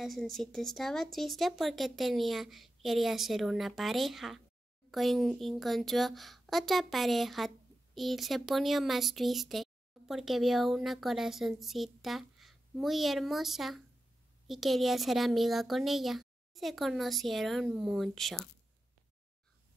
Corazoncito estaba triste porque tenía, quería ser una pareja. Encontró otra pareja y se ponía más triste porque vio una corazoncita muy hermosa y quería ser amiga con ella. Se conocieron mucho.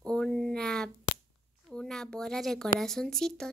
Una, una boda de corazoncitos.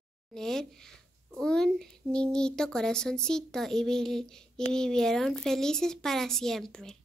Un niñito corazoncito y, y vivieron felices para siempre.